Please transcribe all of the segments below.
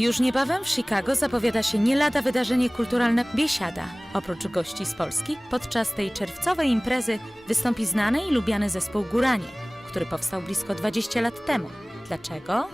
Już niebawem w Chicago zapowiada się nie lada wydarzenie kulturalne Biesiada. Oprócz gości z Polski, podczas tej czerwcowej imprezy wystąpi znany i lubiany zespół Góranie, który powstał blisko 20 lat temu. Dlaczego?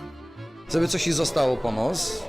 żeby coś zostało po nos,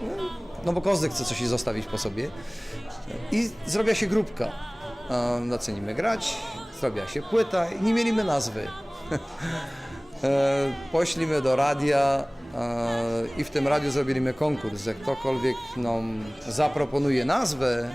no bo każdy chce coś zostawić po sobie i zrobiła się grupka. Zaczęliśmy grać, zrobiła się płyta i nie mieliśmy nazwy. E, Poszliśmy do radia i w tym radiu zrobiliśmy konkurs, że ktokolwiek nam zaproponuje nazwę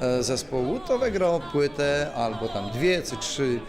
e, zespołu, to wygrał płytę albo tam dwie czy trzy.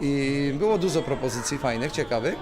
I było dużo propozycji fajnych, ciekawych,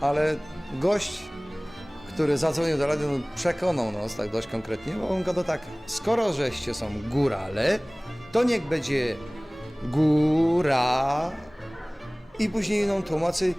ale gość który zadzwonił do radia, no, przekonał nas tak dość konkretnie, bo on gadał tak, skoro żeście są górale, to niech będzie góra. I później nam tłumaczy,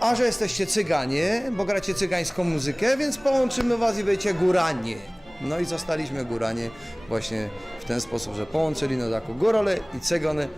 a że jesteście cyganie, bo gracie cygańską muzykę, więc połączymy was i będziecie góranie. No i zostaliśmy góranie właśnie w ten sposób, że połączyli nas jako górale i cygany,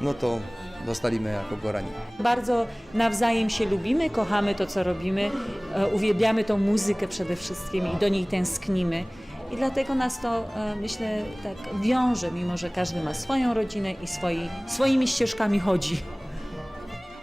no to dostaliśmy jako góranie. Bardzo nawzajem się lubimy, kochamy to, co robimy, e, uwielbiamy tą muzykę przede wszystkim i do niej tęsknimy. I dlatego nas to, e, myślę, tak wiąże, mimo że każdy ma swoją rodzinę i swoi, swoimi ścieżkami chodzi.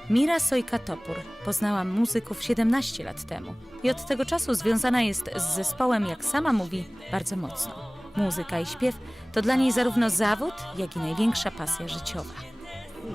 Mira Sojka-Topór poznała muzyków 17 lat temu i od tego czasu związana jest z zespołem, jak sama mówi, bardzo mocno. Muzyka i śpiew to dla niej zarówno zawód, jak i największa pasja życiowa.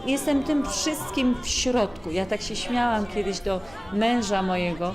Jestem tym wszystkim w środku. Ja tak się śmiałam kiedyś do męża mojego,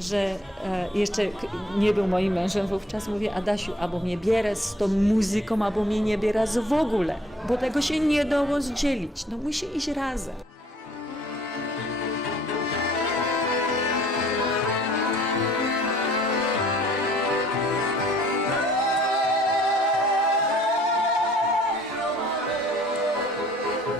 że e, jeszcze nie był moim mężem wówczas. Mówię, Adasiu, albo mnie bierę z tą muzyką, albo mnie nie bierę z w ogóle, bo tego się nie da rozdzielić. No musi iść razem.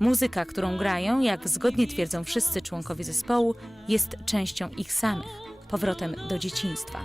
Muzyka, którą grają, jak zgodnie twierdzą wszyscy członkowie zespołu, jest częścią ich samych, powrotem do dzieciństwa.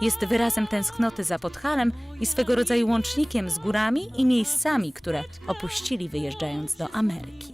Jest wyrazem tęsknoty za Podhalem i swego rodzaju łącznikiem z górami i miejscami, które opuścili wyjeżdżając do Ameryki.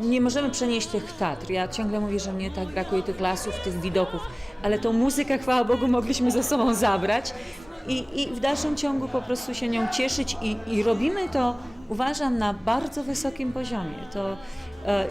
nie możemy przenieść tych Tatr. Ja ciągle mówię, że mnie tak brakuje tych lasów, tych widoków, ale tą muzykę, chwała Bogu, mogliśmy ze sobą zabrać i, i w dalszym ciągu po prostu się nią cieszyć i, i robimy to, uważam, na bardzo wysokim poziomie. To e,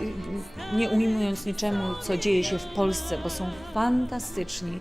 nie ujmując niczemu, co dzieje się w Polsce, bo są fantastyczni.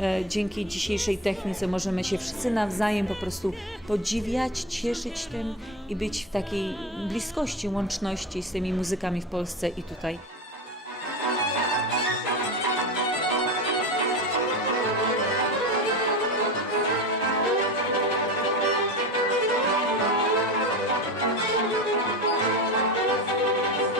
E, dzięki dzisiejszej technice możemy się wszyscy nawzajem po prostu podziwiać, cieszyć tym i być w takiej bliskości, łączności z tymi muzykami w Polsce i tutaj.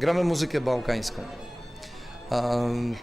Gramy muzykę bałkańską. Um,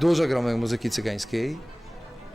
dużo gramy muzyki cygańskiej,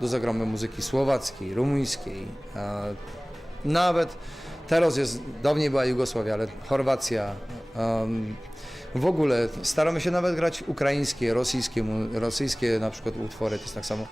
dużo gramy muzyki słowackiej, rumuńskiej. e, nawet teraz jest, dawniej była Jugosławia, ale Chorwacja. em, w ogóle staramy się nawet grać ukraińskie, rosyjskie, rosyjskie na przykład utwory, to jest tak samo.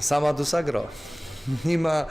Sama dusza gro. Nie ma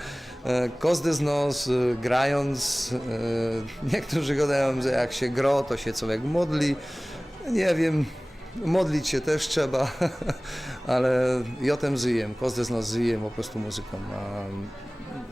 e, każdy z nas e, grając, e, niektórzy gadają, że jak się gro, to się człowiek modli. Nie wiem, modlić się też trzeba, ale o tym żyję. Każdy z nas żyje po prostu muzyką. A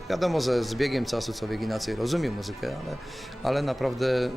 wiadomo, że z biegiem czasu człowiek inaczej rozumie muzykę, ale, ale naprawdę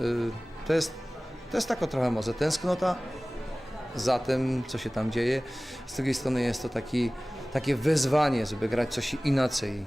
to jest, to jest taka trochę może tęsknota za tym, co się tam dzieje. Z drugiej strony jest to taki, takie wyzwanie, żeby grać coś inaczej.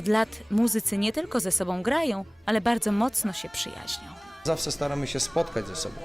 Od lat muzycy nie tylko ze sobą grają, ale bardzo mocno się przyjaźnią. Zawsze staramy się spotkać ze sobą.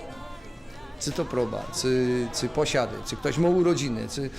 Czy to próba, czy, czy posiady, czy ktoś ma urodziny, czy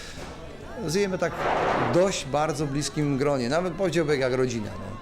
żyjemy tak w dość bardzo bliskim gronie, nawet powiedziałbym jak rodzina. No.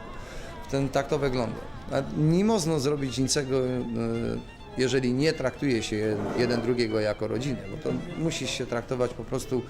Ten, tak to wygląda. A nie można zrobić niczego, e, jeżeli nie traktuje się jeden drugiego jako rodzinę, bo to musi się traktować po prostu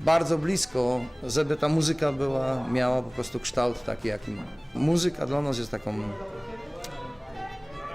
bardzo blisko, żeby ta muzyka była, miała po prostu kształt taki, jaki ma. Muzyka dla nas jest taką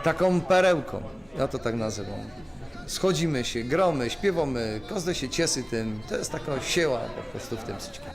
taką perełką, ja to tak nazywam. Schodzimy się, gromy, śpiewamy, każdy się cieszy tym. To jest taka sieła po prostu w tym wszystkim.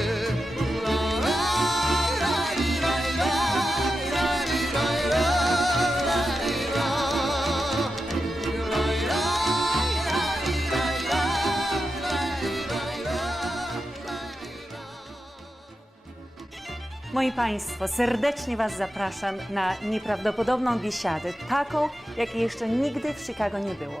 Moi Państwo, serdecznie Was zapraszam na nieprawdopodobną biesiadę, taką, jakiej jeszcze nigdy w Chicago nie było.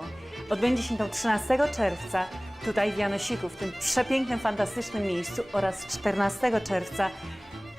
Odbędzie się to 13 czerwca tutaj w Janosiku, w tym przepięknym, fantastycznym miejscu oraz 14 czerwca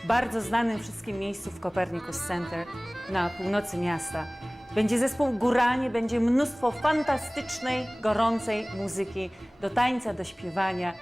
bardzo znanym wszystkim miejscu w Copernicus Center na północy miasta. Będzie zespół góralnie, będzie mnóstwo fantastycznej, gorącej muzyki do tańca, do śpiewania.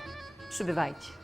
Przybywajcie.